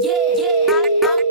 الدراما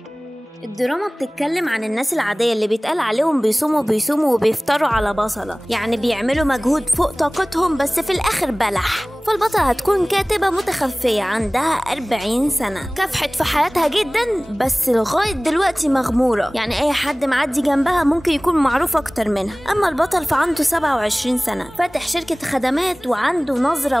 بتتكلم عن الناس العادية اللي بيتقال عليهم بيصوموا بيصوموا وبيفطروا على بصلة. يعني بيعملوا مجهود فوق طاقتهم بس في الآخر بلح. فالبطلة هتكون كاتبة متخفية عندها 40 سنة. كافحت في حياتها جدا بس لغاية دلوقتي مغمورة. يعني أي حد معدي جنبها ممكن يكون معروف أكتر منها. أما البطل فعنده 27 سنة. فاتح شركة خدمات وعنده نظرة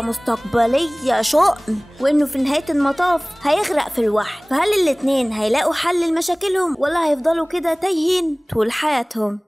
مستقبلية شؤم وإنه في نهاية المطاف هيغرق في الوحل فهل الاتنين هيلاقوا حل لمشاكلهم؟ ولا هيفضلوا كده تايهين طول حياتهم.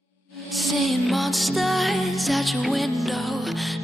Seeing monsters out your window.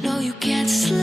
No, you can't sleep.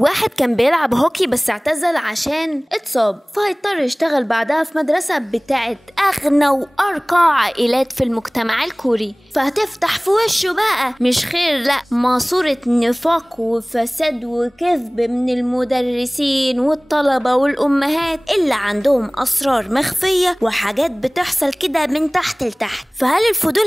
واحد كان بيلعب هوكي بس اعتزل عشان اتصاب فهيضطر يشتغل بعدها في مدرسة بتاعت أغنى وأرقى عائلات في المجتمع الكوري. فهتفتح في وشه بقى. مش خير لأ ماسورة نفاق وفساد وكذب من المدرسين والطلبة والأمهات اللي عندهم أسرار مخفية وحاجات بتحصل كده من تحت لتحت. فهل الفضول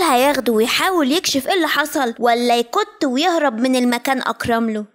هياخده ويحاول يكشف إيه اللي حصل ولا يكت ويهرب من المكان أكرم له؟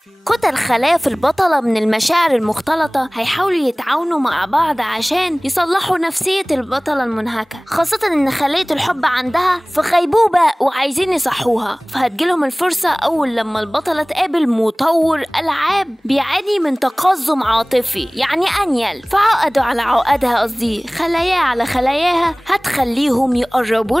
كتل خلايا في البطلة من المشاعر المختلطة هيحاولوا يتعاونوا مع بعض عشان يصلحوا نفسية البطلة المنهكة. خاصة إن خلية الحب عندها في غيبوبة وعايزين يصحوها. فهتجيلهم الفرصة أول لما البطلة تقابل مطور ألعاب بيعاني من تقزم عاطفي يعني أنيل. فعقدوا على عقدها قصدي خلايا على خلاياها هتخليهم يقربوا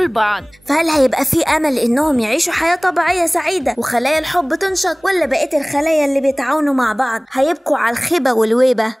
لبعض. فهل هيبقى في أمل إنهم يعيشوا حياة طبيعية سعيدة وخلايا الحب تنشط ولا بقية الخلايا اللي بيتعاونوا مع بعض هيبقوا على الخيبة والويبة.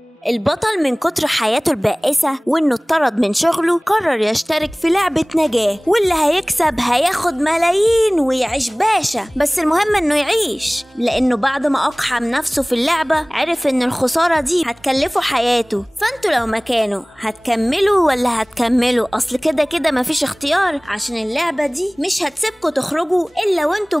البطل من كتر حياته البائسة وإنه اتطرد من شغله قرر يشترك في لعبة نجاة واللي هيكسب هياخد ملايين ويعيش باشا. بس المهم إنه يعيش لإنه بعد ما أقحم نفسه في اللعبة عرف إن الخسارة دي هتكلفه حياته. فأنتوا لو مكانه هتكملوا ولا هتكملوا؟ أصل كده كده مفيش اختيار عشان اللعبة دي مش هتسيبكوا تخرجوا إلا وأنتوا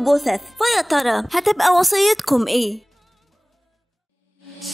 جثث. فيا ترى هتبقى وصيتكم إيه؟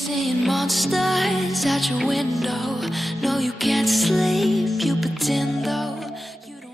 Seeing monsters out your window. No, you can't sleep. You pretend though.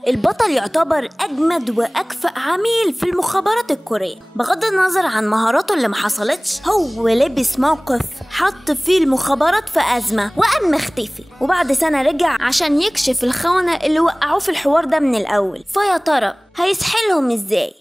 البطل يعتبر أجمد وأكفأ عميل في المخابرات الكورية بغض النظر عن مهاراته اللي ما حصلتش هو لبس موقف حط فيه المخابرات في أزمة وقام مختفي وبعد سنة رجع عشان يكشف الخونة اللي وقعوه في الحوار ده من الأول فيا ترى هيسحلهم إزاي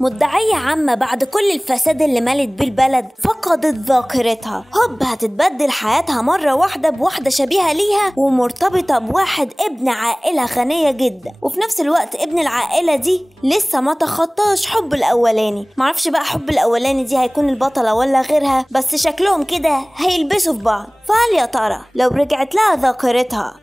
مدعية عامة بعد كل الفساد اللي ملت بيه البلد فقدت ذاكرتها. هوب هتتبدل حياتها مرة واحدة بواحدة شبيهة ليها ومرتبطة بواحد ابن عائلة غنية جدا. وفي نفس الوقت ابن العائلة دي لسه ما تخطاش حب الأولاني. معرفش بقى حب الأولاني دي هيكون البطلة ولا غيرها بس شكلهم كده هيلبسوا في بعض. فهل يا ترى لو رجعت لها ذاكرتها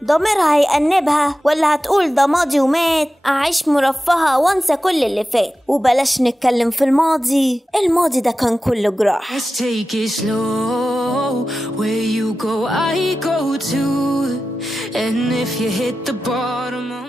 ضميرها هيأنبها ولا هتقول ده ماضي ومات؟ أعيش مرفهة وأنسى كل اللي فات. وبلاش نتكلم في الماضي الماضي ده كان كله جراح Let's take it slow. Where you go, I go too. And if you hit the bottom.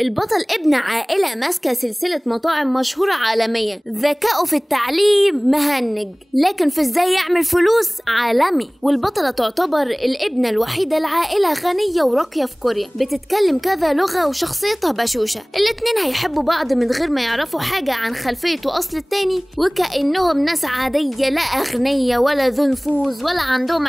البطل ابن عائلة ماسكة سلسلة مطاعم مشهورة عالميا. ذكائه في التعليم مهنج لكن في إزاي يعمل فلوس عالمي. والبطلة تعتبر الابنة الوحيدة لعائلة غنية وراقية في كوريا. بتتكلم كذا لغة وشخصيتها بشوشة. الاتنين هيحبوا بعض من غير ما يعرفوا حاجة عن خلفية وأصل التاني. وكأنهم ناس عادية لا أغنية ولا ذو نفوذ ولا عندهم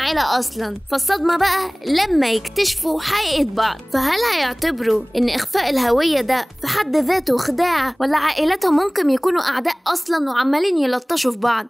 عيلة أصلا. فالصدمة بقى لما يكتشفوا حقيقة بعض. فهل هيعتبروا إن إخفاء الهوية ده في حد ذاته خداع ولا عائلتهم ممكن يكونوا أعداء أصلا وعمالين يلطشوا في بعض؟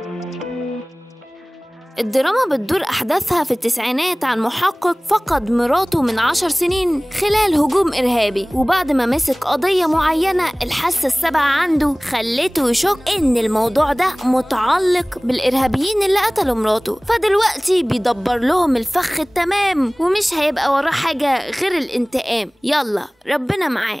الدراما بتدور أحداثها في التسعينات عن محقق فقد مراته من عشر سنين خلال هجوم إرهابي وبعد ما مسك قضية معينة الحاسة السابعة عنده خلته يشك إن الموضوع ده متعلق بالإرهابيين اللي قتلوا مراته. فدلوقتي بيدبر لهم الفخ التمام ومش هيبقى وراه حاجة غير الانتقام. يلا ربنا معاه.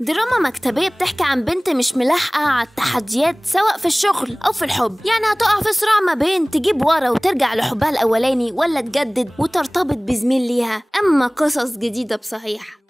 دراما مكتبية بتحكي عن بنت مش ملاحقة على التحديات سواء في الشغل أو في الحب. يعني هتقع في صراع ما بين تجيب ورا وترجع لحبها الأولاني ولا تجدد وترتبط بزميل ليها. أما قصص جديدة بصحيح.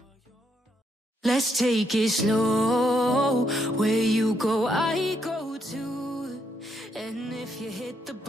Let's take it slow. Where you go, I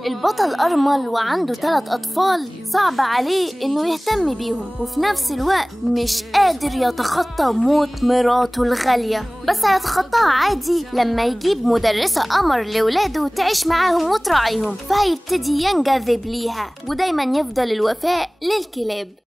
البطل أرمل وعنده ثلاث أطفال صعب عليه إنه يهتم بيهم. وفي نفس الوقت مش قادر يتخطى موت مراته الغالية. بس هيتخطاها عادي لما يجيب مدرسة قمر لولاده تعيش معاهم وتراعيهم فهيبتدي ينجذب ليها. ودايما يفضل الوفاء للكلاب.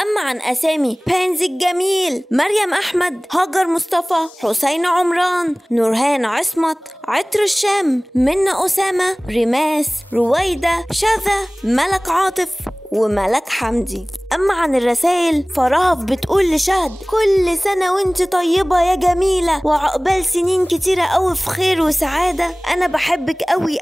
أما عن أسامي بانزي الجميل مريم أحمد هاجر مصطفى حسين عمران نورهان عصمت عطر الشام منى أسامة ريماس رويدة شذا ملك عاطف وملك حمدي. أما عن الرسائل فرهف بتقول لشهد كل سنة وأنت طيبة يا جميلة وعقبال سنين كتيرة قوي في خير وسعادة. أنا بحبك قوي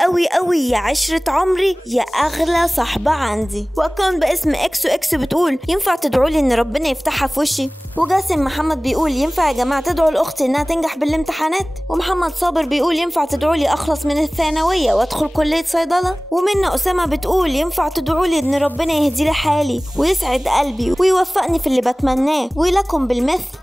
قوي قوي يا عشرة عمري يا أغلى صاحبة عندي. وكان باسم إكسو إكسو بتقول ينفع تدعولي إن ربنا يفتحها في وشي؟ وجاسم محمد بيقول ينفع يا جماعة تدعوا لأختي إنها تنجح بالامتحانات؟ ومحمد صابر بيقول ينفع تدعولي أخلص من الثانوية وأدخل كلية صيدلة؟ ومنى أسامة بتقول ينفع تدعولي إن ربنا يهدي لي حالي ويسعد قلبي ويوفقني في اللي بتمناه. ولكم بالمثل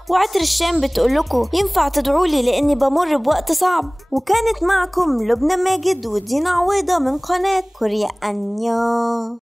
وعطر الشام بتقول لكم ينفع تدعولي لأني بمر بوقت صعب. وكانت معكم لبنى ماجد ودينا عويضة من قناة كوريا أنيا.